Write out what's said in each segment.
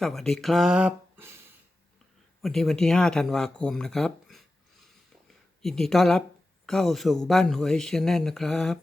สวัสดีครับ วันนี้วันที่ 5 ธันวาคมนะครับ ยินดีต้อนรับเข้าสู่บ้านหวยชแนลนะครับ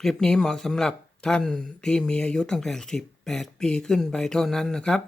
คลิปนี้เหมาะสำหรับท่านที่มีอายุตั้งแต่ 18 ปีขึ้นไปเท่านั้นนะครับ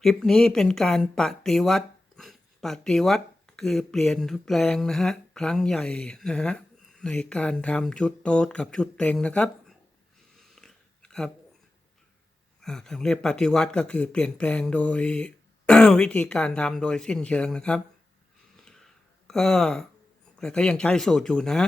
คลิปนี้เป็นการปฏิวัติปฏิวัติคือเปลี่ยนแปลงนะฮะครั้งใหญ่นะฮะในการทำชุดโต๊ดกับชุดเต็งนะครับครับ อ่าทางเรียกปฏิวัติก็คือเปลี่ยนแปลงโดยวิธีการทำโดยสิ้นเชิงนะครับ ก็แต่ก็ยังใช้สูตรอยู่นะ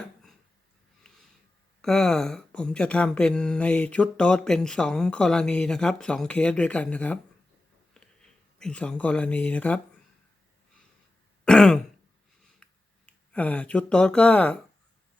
ก็ผมจะทำเป็นในชุดโต๊ดเป็นสองกรณีนะครับสองเคสด้วยกันนะครับ เป็นสองกรณีนะครับชุดโต๊ดก็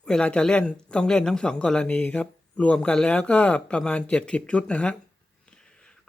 เวลาจะเล่นต้องเล่นทั้งสองกรณีครับ รวมกันแล้วก็ประมาณ 70 ชุดนะฮะค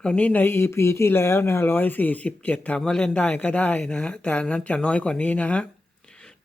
ราวนี้ใน EP ที่แล้วนะร้อยสี่สิบเจ็ดถามว่าเล่นได้ก็ได้นะฮะแต่นั้นจะน้อยกว่านี้นะฮะ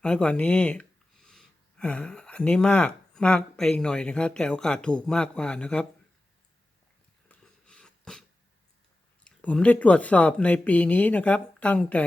น้อยกว่านี้อ่าอันนี้มากมากไปอีกหน่อยนะครับ แต่โอกาสถูกมากกว่านะครับ ผมได้ตรวจสอบในปีนี้นะครับ ตั้งแต่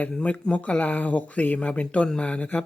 มกราหกสี่มาเป็นต้นมานะครับ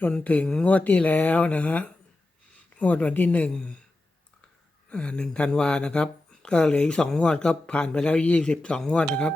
จนถึงงวดที่แล้วนะฮะงวดวันที่หนึ่งหนึ่งธันวานะครับ ก็เหลืออีกสองงวดก็ผ่านไปแล้วยี่สิบสองงวดนะครับ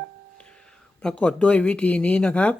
ปรากฏด้วยวิธีนี้นะครับ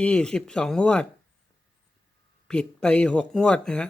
ยี่สิบสองงวด ผิดไปหกงวดนะฮะ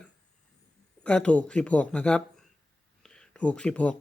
ก็ถูกสิบหกนะครับ ถูกสิบหก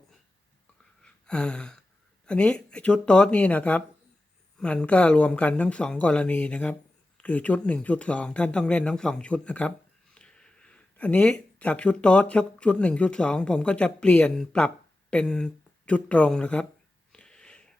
อ่าอันนี้ชุดโต๊ดนี่นะครับ มันก็รวมกันทั้งสองกรณีนะครับ คือชุดหนึ่งชุดสองท่านต้องเล่นทั้งสองชุดนะครับ อันนี้จากชุดโต๊ดชุดชุดหนึ่งชุดสองผมก็จะเปลี่ยนปรับ เป็นชุดตรงนะครับ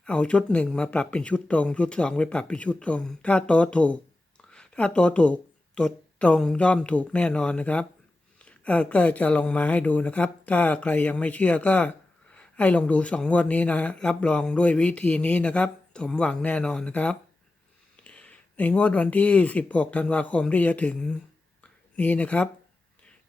เอาชุดหนึ่งมาปรับเป็นชุดตรง ชุดสองไปปรับเป็นชุดตรง ถ้าโต๊ถูก ถ้าโต๊ถูกตัวตรงย่อมถูกแน่นอนนะครับก็จะลงมาให้ดูนะครับ ถ้าใครยังไม่เชื่อก็ให้ลองดูสองงวดนี้นะ รับรองด้วยวิธีนี้นะครับ สมหวังแน่นอนนะครับ ในงวดวันที่ 16 ธันวาคมที่จะถึงนี้นะครับ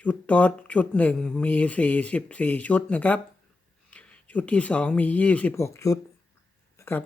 ชุดโต๊ดชุดหนึ่งมี 44 ชุดนะครับ ชุดที่สองมี26ชุดนะครับ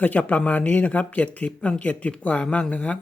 ก็จะประมาณนี้นะครับ70บ้าง70กว่ามั่งนะครับ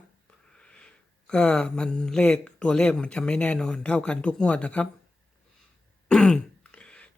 ก็มันเลขตัวเลขมันจะไม่แน่นอนเท่ากันทุกงวดนะครับ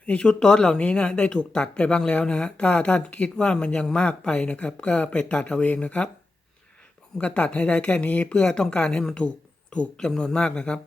นี่ชุดโต๊ดเหล่านี้นะได้ถูกตัดไปบ้างแล้วนะฮะถ้าท่านคิดว่ามันยังมากไปนะครับ ก็ไปตัดเอาเองนะครับ ผมก็ตัดให้ได้แค่นี้เพื่อต้องการให้มันถูกถูกจำนวนมากนะครับ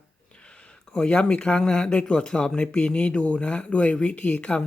ขอย้ำอีกครั้งนะฮะได้ตรวจสอบในปีนี้ดูนะฮะด้วยวิธีกรรม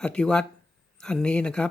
ปฏิวัติอันนี้นะครับ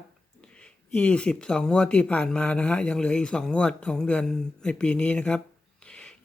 ยี่สิบสองงวดที่ผ่านมานะฮะยังเหลืออีกสองงวดของเดือนในปีนี้นะครับ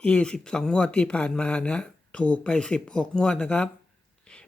ยี่สิบสองงวดที่ผ่านมานะถูกไปสิบหกงวดนะครับ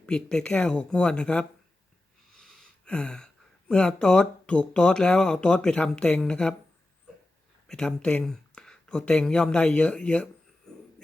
ผิดไปแค่หกงวดนะครับอ่าเมื่อโต๊ดถูกโต๊ดแล้วเอาโต๊ดไปทำเต็งนะครับ ไปทำเต็งตัวเต็งย่อมได้เยอะเยอะ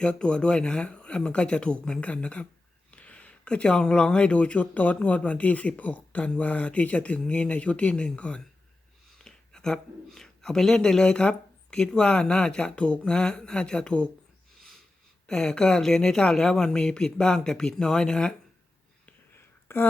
ยอะตัวด้วยนะฮะแล้วมันก็จะถูกเหมือนกันนะครับ ก็จะลองลองให้ดูชุดโต๊ดงวดวันที่ 16ธันวาที่จะถึงนี้ในชุดที่หนึ่งก่อนนะครับ เอาไปเล่นได้เลยครับ คิดว่าน่าจะถูกนะ น่าจะถูก แต่ก็เรียนให้ทราบแล้วมันมีผิดบ้างแต่ผิดน้อยนะฮะก็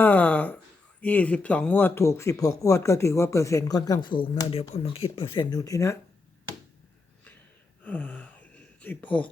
22งวดถูก16งวดก็ถือว่าเปอร์เซ็นต์ค่อนข้างสูงนะ เดี๋ยวผมลองคิดเปอร์เซ็นต์ดูทีนะสิบหก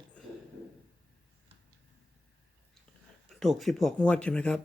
ถูกสิบหกงวดใช่ไหมครับ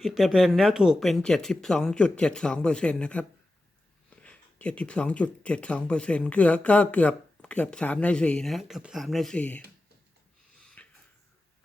คิดไปเป็นแล้วถูกเป็นเจ็ดสิบสองจุดเจ็ดสองเปอร์เซ็นต์นะครับเจ็ดสิบสองจุดเจ็ดสองเปอร์เซ็นต์เกือบก็เกือบเกือบสามในสี่นะฮะเกือบสามในสี่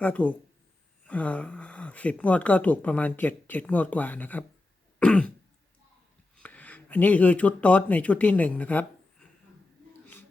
ก็ถูกสิบงวดก็ถูกประมาณเจ็ดเจ็ดงวดกว่านะครับ อันนี้คือชุดโต๊ดในชุดที่หนึ่งนะครับ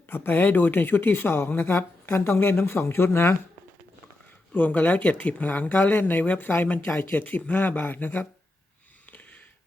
ต่อไปให้ดูในชุดที่สองนะครับ ท่านต้องเล่นทั้งสองชุดนะ รวมกันแล้วเจ็ดสิบหลังถ้าเล่นในเว็บไซต์มันจ่ายเจ็ดสิบห้าบาทนะครับ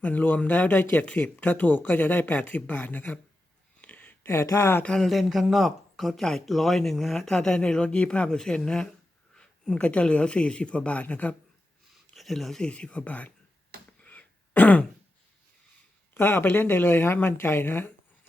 มันรวมแล้วได้เจ็ดสิบถ้าถูกก็จะได้แปดสิบบาทนะครับ แต่ถ้าท่านเล่นข้างนอกเขาจ่ายร้อยหนึ่งนะฮะถ้าได้ในลดยี่ห้าเปอร์เซ็นต์นะมันก็จะเหลือสี่สิบกว่าบาทนะครับ ก็จะเหลือสี่สิบกว่าบาท ก็เอาไปเล่นได้เลยฮะมั่นใจนะ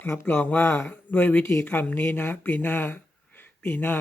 รับรองว่าด้วยวิธีกรรมนี้นะ ปีหน้า ปีหน้า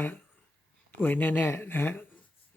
รวยแน่ ๆ นะฮะ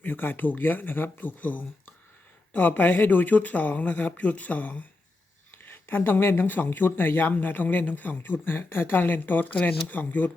มีโอกาสถูกเยอะนะครับ ถูกสูง ต่อไปให้ดูชุดสองนะครับ ชุดสองท่านต้องเล่นทั้งสองชุดนะย้ำนะต้องเล่นทั้งสองชุดนะถ้าท่านเล่นโต๊ดก็เล่นทั้งสองชุด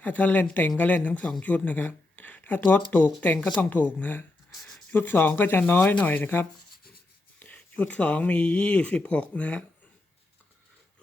ถ้าท่านเล่นเต็งก็เล่นทั้งสองชุดนะครับ ถ้าโต๊ดถูกเต็งก็ต้องถูกนะชุดสองก็จะน้อยหน่อยนะครับ ชุดสองมียี่สิบหกนะฮะ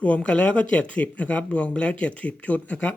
รวมกันแล้วก็เจ็ดสิบนะครับ รวมไปแล้วเจ็ดสิบชุดนะครับ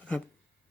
นะครับ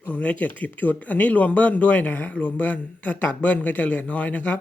รวมแล้วเจ็ดสิบชุด อันนี้รวมเบิ้ลด้วยนะฮะรวมเบิ้ลถ้าตัดเบิ้ลก็จะเหลือน้อยนะครับ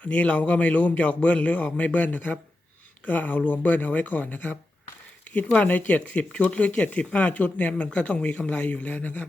อันนี้เราก็ไม่รู้มันจะออกเบิ้ลหรือออกไม่เบิ้ลนะครับ ก็เอารวมเบิ้ลเอาไว้ก่อนนะครับ คิดว่าในเจ็ดสิบชุด หรือเจ็ดสิบห้าชุดเนี่ยมันก็ต้องมีกำไรอยู่แล้วนะครับ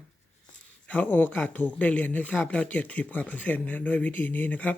แล้วโอกาสถูกได้เรียนได้ทราบแล้วเจ็ดสิบกว่าเปอร์เซ็นต์นะด้วยวิธีนี้นะครับ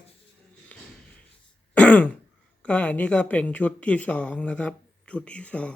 ก็อันนี้ก็เป็นชุดที่สองนะครับ ชุดที่สอง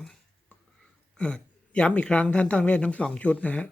อย้ำอีกครั้งท่านต้องเล่นทั้งสองชุดนะฮะ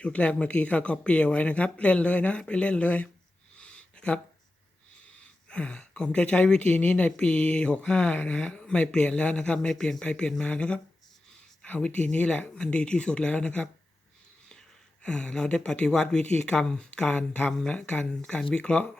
ชุดแรกเมื่อกี้ก็ copy เอาไว้นะครับ เล่นเลยนะ ไปเล่นเลยนะครับผมจะใช้วิธีนี้ในปีหกห้านะฮะไม่เปลี่ยนแล้วนะครับ ไม่เปลี่ยนไปเปลี่ยนมานะครับ เอาวิธีนี้แหละมันดีที่สุดแล้วนะครับเราได้ปฏิวัติวิธีกรรมการทำนะการการวิเคราะห์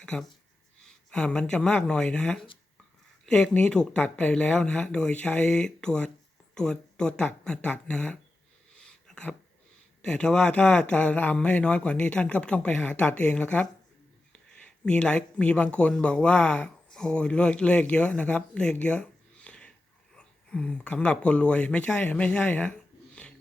นะครับมันจะมากหน่อยนะฮะ เลขนี้ถูกตัดไปแล้วนะฮะ โดยใช้ตัวตัวตัวตัดมาตัดนะฮะนะครับ แต่ถ้าว่าถ้าจะทำให้น้อยกว่านี้ท่านก็ต้องไปหาตัดเองแล้วครับ มีหลายมีบางคนบอกว่าโอ้เลขเลขเยอะนะครับ เลขเยอะสำหรับคนรวยไม่ใช่ไม่ใช่ฮะ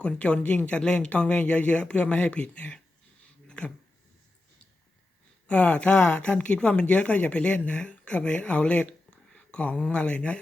คนจนยิ่งจะเล่งต้องเล่งเยอะๆเพื่อไม่ให้ผิดนะครับก็ถ้าท่านคิดว่ามันเยอะก็อย่าไปเล่นนะก็ไปเอาเลข ของอะไรนะ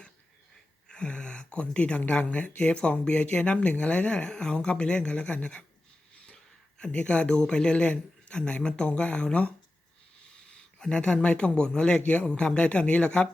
อ่คนที่ดังๆเนี่ยเจ๊ฟองเบียร์เจ๊น้ำหนึ่งอะไรนะั่นเอาเข้าไปเล่นกันแล้วกันนะครับ อันนี้ก็ดูไปเล่นๆอันไหนมันตรงก็เอาเนาะเพราะนั้นท่านไม่ต้องบ่นว่าเลขเยอะผมทำได้เท่านี้แหละครับ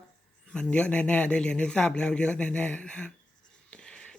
มันเยอะแน่ๆได้เรียนได้ทราบแล้วเยอะแน่ๆนะครับ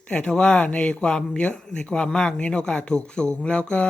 แต่ถ้าว่าในความเยอะในความมากนี้โอกาสถูกสูงแล้วก็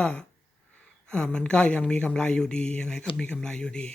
มันก็ยังมีกำไรอยู่ดียังไงก็มีกำไรอยู่ดี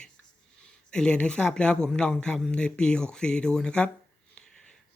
ได้เรียนให้ทราบแล้วผมลองทำในปีหกสี่ดูนะครับ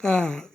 ก็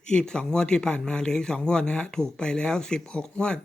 อีบสองงวดที่ผ่านมาเหลืออีกสองงวดนะฮะถูกไปแล้วสิบหกงวด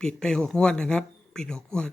ปิดไปหกงวดนะครับ ปิดหกงวด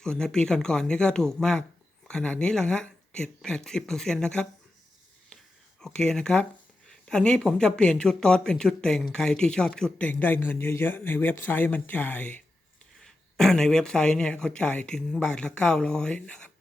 ส่วนในปีก่อนๆนี่ก็ถูกมากขนาดนี้แหละฮะเจ็ดแปดสิบเปอร์เซ็นต์นะครับ โอเคนะครับตอนนี้ผมจะเปลี่ยนชุดตอดเป็นชุดเต่งใครที่ชอบชุดเต่งได้เงินเยอะๆ ในเว็บไซต์มันจ่าย ในเว็บไซต์เนี่ยเขาจ่ายถึงบาทละเก้าร้อยนะครับ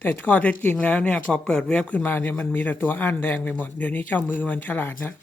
แต่ข้อเท็จจริงแล้วเนี่ยพอเปิดเว็บขึ้นมาเนี่ยมันมีแต่ตัวอั้นแดงไปหมด เดี๋ยวนี้เจ้ามือมันฉลาดนะ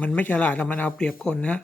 มันไม่ฉลาดแต่มันเอาเปรียบคนนะ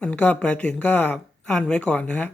มันก็ไปถึงก็อั้นไว้ก่อนนะฮะ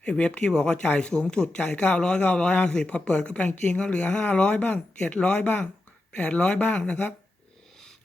ไอ้เว็บที่บอกว่าจ่ายสูงสุดจ่ายเก้าร้อยเก้าร้อยห้าสิบพอเปิดกระแปงจริงก็เหลือห้าร้อยบ้างเจ็ดร้อยบ้างแปดร้อยบ้างนะครับ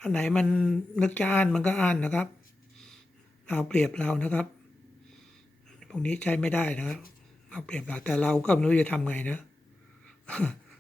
อันไหนมันนึกจะอ่านมันก็อ่านนะครับ เอาเปรียบเรานะครับ พวกนี้ใช้ไม่ได้นะครับเอาเปรียบเราแต่เราก็ไม่รู้จะทำไงนะ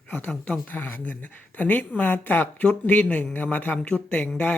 เราต้องต้องหาเงินนะทีนี้มาจากชุดที่หนึ่งมาทำชุดเต็งได้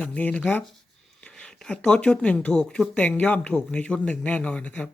ดังนี้นะครับ ถ้าโต๊ะชุดหนึ่งถูกชุดเต็งย่อมถูกในชุดหนึ่งแน่นอนนะครับ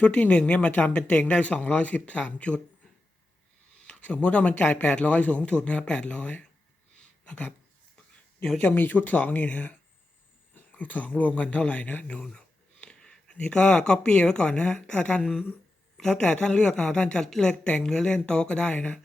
ชุดที่หนึ่งเนี่ยมาทำเป็นเต็งได้สองร้อยสิบสามชุด สมมุติว่ามันจ่ายแปดร้อยสูงสุดนะแปดร้อยนะครับ เดี๋ยวจะมีชุดสองนี่นะชุดสองรวมกันเท่าไหร่นะดูดูอันนี้ก็ก๊อปปี้ไว้ก่อนนะถ้าท่าน แล้วแต่ท่านเลือกเอาท่านจะเลือกแต่งหรือเล่นโต๊ะก็ได้นะ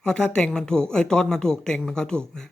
เพราะถ้าแต่งมันถูกเอ้ยโต๊ะมันถูกแต่งมันก็ถูกนะ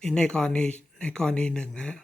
นี่ในกรณีในกรณีหนึ่งนะ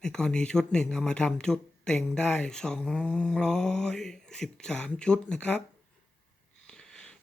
ในกรณีชุดหนึ่งเอามาทำชุดเต็งได้สองร้อยสิบสามชุดนะครับ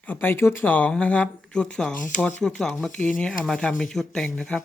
ต่อไปชุดสองนะครับ ชุดสองโต๊ะชุดสองเมื่อกี้นี้เอามาทำเป็นชุดเต็งนะครับ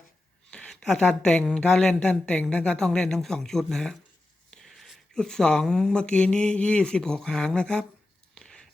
ถ้าท่านเต็งถ้าเล่นท่านเต็งท่านก็ต้องเล่นทั้งสองชุดนะฮะ ชุดสองเมื่อกี้นี้ยี่สิบหกหางนะครับ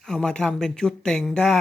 เอามาทำเป็นชุดเต็งได้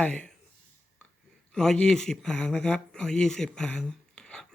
ร้อยี่สิบหางนะครับร้อยี่สิบหาง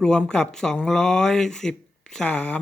รวมกับสองร้อยสิบสาม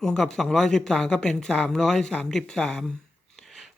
รวมกับสองร้อยสิบสามก็เป็นสามร้อยสามสิบสาม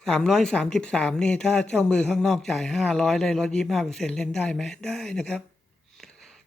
สามร้อยสามสิบสามนี่ถ้าเจ้ามือข้างนอกจ่ายห้าร้อยได้ลดยี่ห้าเปอร์เซ็นเล่นได้ไหมได้นะครับ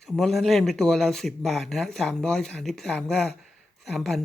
สมมติเราเล่นไปตัวเราสิบบาทนะสามร้อยสามสิบสามก็สามพัน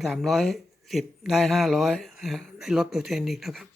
สิบได้ห้าร้อยนะได้ลดเปอร์เซ็นต์อีกนะครับ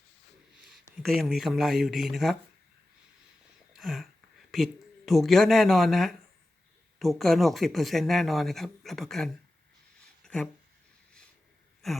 ก็ยังมีกำไรอยู่ดีนะครับ ผิดถูกเยอะแน่นอนนะ ถูกเกินหกสิบเปอร์เซ็นต์แน่นอนนะครับ รับประกันนะครับ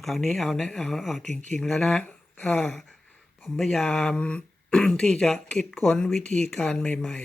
คราวนี้เอาเนี่ยเอาเอาจริง ๆ แล้วนะก็ผมพยายามที่จะคิดค้นวิธีการใหม่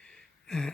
ๆนะ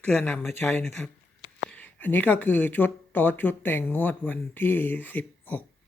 เพื่อนำมาใช้นะครับ อันนี้ก็คือชุดโต๊ดชุดแต่งงวดวันที่16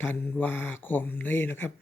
ธันวาคมนี่นะครับ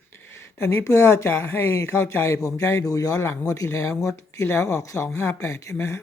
ตอนนี้เพื่อจะให้เข้าใจผมจะให้ดูย้อนหลังงวดที่แล้ว งวดที่แล้วออก 258 ใช่ไหมฮะ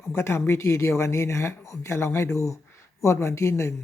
ผมก็ทำวิธีเดียวกันนี้นะฮะผมจะลองให้ดูงวดวันที่หนึ่ง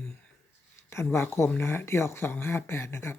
ธันวาคมนะฮะที่ออก 258 นะครับ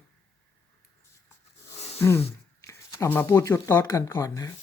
เรามาพูดชุดต๊ดกันก่อนนะ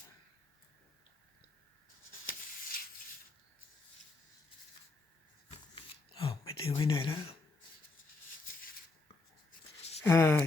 อาวไปถือไว้ไหนแล้ว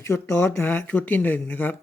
ชุดโต๊ดนะฮะชุดที่หนึ่งนะครับ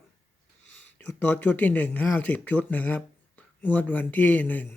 ชุดโต๊ดชุดที่หนึ่งห้าสิบชุดนะครับงวดวันที่หนึ่ง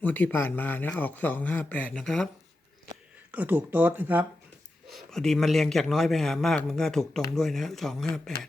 งวดที่ผ่านมานะออกสองห้าแปดนะครับ ก็ถูกโต๊ดนะครับ พอดีมันเรียงจากน้อยไปหามากมันก็ถูกตรงด้วยนะสองห้าแปด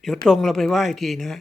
เดี๋ยวตรงเราไปไหว้ทีนะ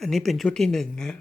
อันนี้เป็นชุดที่หนึ่งนะ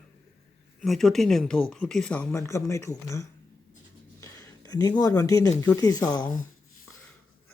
เมื่อชุดที่หนึ่งถูกชุดที่สองมันก็ไม่ถูกนะอันนี้งวดวันที่หนึ่งชุดที่สอง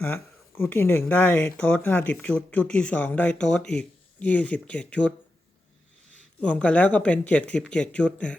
ฮะ ชุดที่หนึ่งได้โต๊ดห้าสิบชุด ชุดที่สองได้โต๊ดอีกยี่สิบเจ็ดชุด รวมกันแล้วก็เป็นเจ็ดสิบเจ็ดชุดเนี่ย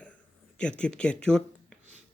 เจ็ดสิบเจ็ดชุด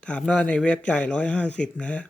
ถามว่าในเว็บจ่ายร้อยห้าสิบนะ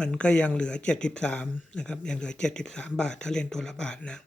มันก็ยังเหลือเจ็ดสิบสามนะครับ ยังเหลือเจ็ดสิบสามบาท ถ้าเล่นตัวละบาทนะ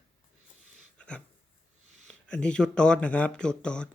นะครับ อันนี้ชุดโต๊ดนะครับ ชุดโต๊ด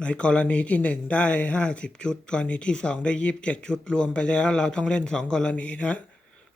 ในกรณีที่หนึ่งได้ห้าสิบชุด กรณีที่สองได้ยี่สิบเจ็ดชุดรวมไปแล้ว เราต้องเล่นสองกรณีนะ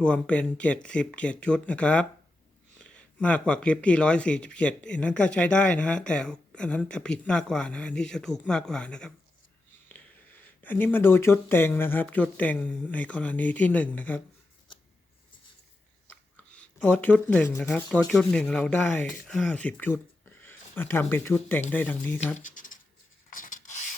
รวมเป็นเจ็ดสิบเจ็ดชุดนะครับ มากกว่าคลิปที่ร้อยสี่สิบเจ็ดอันนั้นก็ใช้ได้นะฮะแต่อันนั้นจะผิดมากกว่านะอันนี้จะถูกมากกว่านะครับ อันนี้มาดูชุดแต่งนะครับ ชุดแต่งในกรณีที่หนึ่งนะครับโต๊ะชุดหนึ่งนะครับโต๊ะชุดหนึ่งเราได้ห้าสิบชุด มาทำเป็นชุดแต่งได้ดังนี้ครับ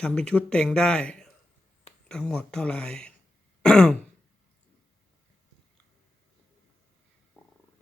ทำเป็นชุดเต็งได้ ทั้งหมดเท่าไหร่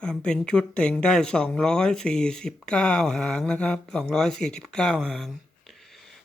ทำเป็นชุดเต็งได้สองร้อยสี่สิบเก้าหางนะครับสองร้อยสี่สิบเก้าหาง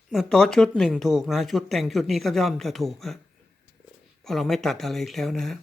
เมื่อโต๊ะชุดหนึ่งถูกนะ ชุดแต่งชุดนี้ก็ย่อมจะถูกอะพราะเราไม่ตัดอะไรอีกแล้วนะฮะ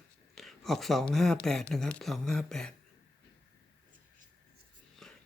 ออกสองห้าแปดนะครับสองห้าแปด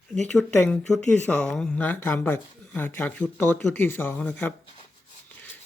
อันนี้ชุดแต่งชุดที่สองนะทำแบบมาจากชุดโต๊ะชุดที่สองนะครับ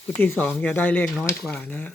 ชุดที่สองจะได้เลขน้อยกว่านะ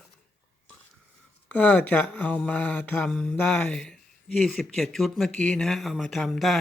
ก็จะเอามาทำได้ยี่สิบเจ็ดชุดเมื่อกี้นะ เอามาทำได้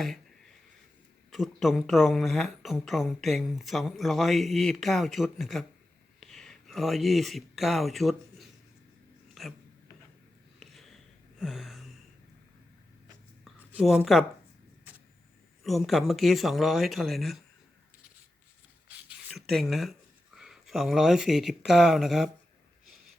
ชุดตรงๆนะฮะ ตรงๆเต็งสองร้อยยี่สิบเก้าชุดนะครับร้อยยี่สิบเก้าชุดครับรวมกับ รวมกับเมื่อกี้สองร้อยเท่าไหร่นะ ชุดเต็งนะ สองร้อยสี่สิบเก้านะครับ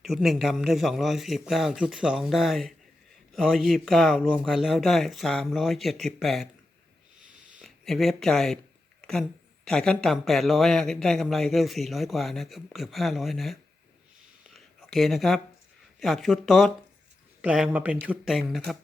ชุดหนึ่งทำได้สองร้อยสี่สิบเก้าชุดสองได้ร้อยยี่สิบเก้ารวมกันแล้วได้สามร้อยเจ็ดสิบแปดในเว็บจ่ายขั้นจ่ายขั้นต่ำแปดร้อยได้กำไรก็สี่ร้อยกว่านะเกือบห้าร้อยนะ โอเคนะครับ จากชุดโต๊ดแปลงมาเป็นชุดแต่งนะครับ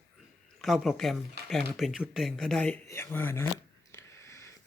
เข้าโปรแกรมแปลงมาเป็นชุดแต่งก็ได้อย่างว่านะ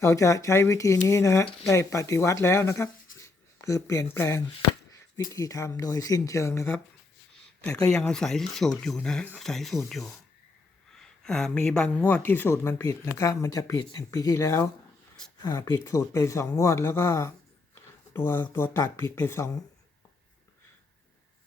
เราจะใช้วิธีนี้นะฮะได้ปฏิวัติแล้วนะครับ คือเปลี่ยนแปลงวิธีทำโดยสิ้นเชิงนะครับ แต่ก็ยังอาศัยสูตรอยู่นะอาศัยสูตรอยู่ มีบางงวดที่สูตรมันผิดนะครับ มันจะผิดอย่างปีที่แล้วผิดสูตรไปสองงวด แล้วก็ตัวตัวตัดผิดไปสอง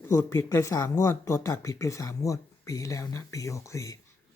สูตรผิดไปสามงวด ตัวตัดผิดไปสามงวด ปีที่แล้วนะ ปีหกสี่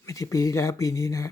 ไม่ใช่ปีที่แล้วปีนี้นะ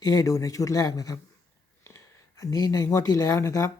ที่ให้ดูในชุดแรกนะครับ อันนี้ในงวดที่แล้วนะครับ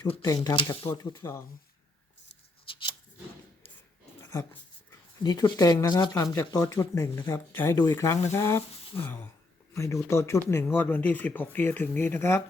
ชุดเต็งทำจากโต๊ะชุดสองนะครับอันนี้ชุดเต็งนะครับทำจากโต๊ะชุดหนึ่งนะครับจะให้ดูอีกครั้งนะครับอ้าให้ดูโต๊ะชุดหนึ่งงวดวันที่สิบหกที่จะถึงนี้นะครับ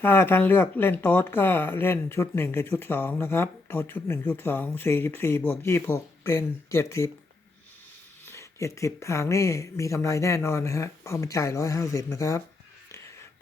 ถ้าท่านเลือกเล่นโต๊ะก็เล่นชุดหนึ่งกับชุดสองนะครับโต๊ะชุดหนึ่งชุดสองสี่สิบสี่บวกยี่หกเป็นเจ็ดสิบเจ็ดสิบหางนี่มีกำไรแน่นอนนะฮะเพราะมันจ่ายร้อยห้าสิบนะครับ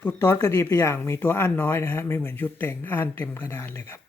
ชุดโต๊ดก็ดีไปอย่างมีตัวอั้นน้อยนะฮะไม่เหมือนชุดเต็งอั้นเต็มกระดานเลยครับ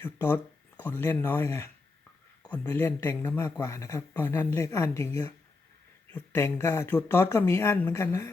ชุดโต๊ดคนเล่นน้อยไงคนไปเล่นเต็งนะมากกว่านะครับเพราะนั้นเลขอั้นจริงเยอะ ชุดเต็งก็ชุดโต๊ดก็มีอั้นเหมือนกันนะ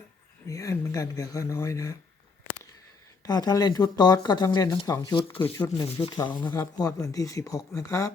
มีอั้นเหมือนกันแต่ก็น้อยนะ ถ้าท่านเล่นชุดโต๊ดก็ต้งเล่นทั้งสองชุด คือชุดหนึ่งชุดสองนะครับงวดวันที่สิบหกนะครับ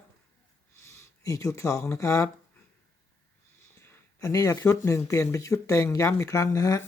นี่ชุดสองนะครับ อันนี้จากชุดหนึ่งเปลี่ยนเป็นชุดเต็งย้ำอีกครั้งนะฮะ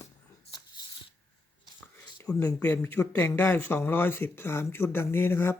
ชุดหนึ่งเปลี่ยนเป็นชุดเต็งได้สองร้อยสิบสามชุดดังนี้นะครับ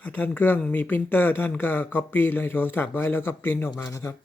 ถ้าท่านเครื่องมีปรินเตอร์ ท่านก็ Copy เลยโทรศัพท์ไว้แล้วก็ปริ้นออกมานะครับ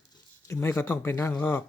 หรือไม่ก็ต้องไปนั่งลอก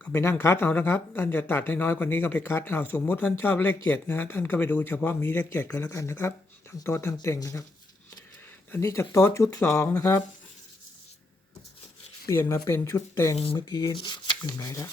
ก็ไปนั่งคัดเอานะครับ ท่านจะตัดให้น้อยกว่านี้ก็ไปคัดเอา สมมุติท่านชอบเลขเจ็ดนะฮะท่านก็ไปดูเฉพาะมีเลขเจ็ดก็แล้วกันนะครับ ทั้งโต๊ะทั้งเต็งนะครับ อันนี้จากโต๊ะชุดสองนะครับ เปลี่ยนมาเป็นชุดเต็งเมื่อกี้ อยู่ไหนละ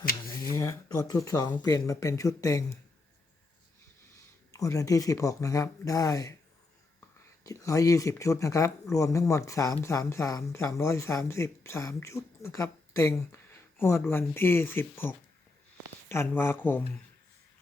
อันนี้ฮะโต๊ะชุดสองเปลี่ยนมาเป็นชุดเต็งวันที่สิบหกนะครับ ได้ร้อยยี่สิบชุดนะครับ รวมทั้งหมดสามสามสามสามร้อยสามสิบสามชุดนะครับ เต็งงวดวันที่สิบหกธันวาคม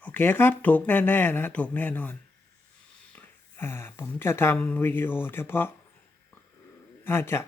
โอเคครับ ถูกแน่ๆนะถูกแน่นอน อ่า ผมจะทำวิดีโอเฉพาะ น่าจะ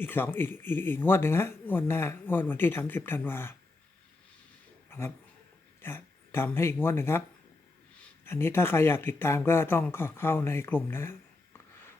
อีกสองอีกอีกอีกงวดหนึ่งฮะงวดหน้างวดวันที่สามสิบธันวานะครับจะทำให้อีกงวดหนึ่งครับ อันนี้ถ้าใครอยากติดตามก็ต้องเข้าในกลุ่มนะ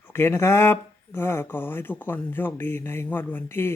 โอเคนะครับ ก็ขอให้ทุกคนโชคดีในงวดวันที่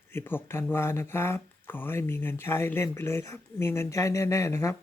16ธันวานะครับ ขอให้มีเงินใช้เล่นไปเลยครับ มีเงินใช้แน่ ๆนะครับ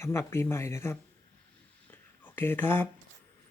สำหรับปีใหม่นะครับ โอเคครับ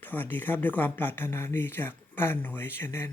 สวัสดีครับด้วยความปรารถนาดีจากบ้านหน่วยชแนล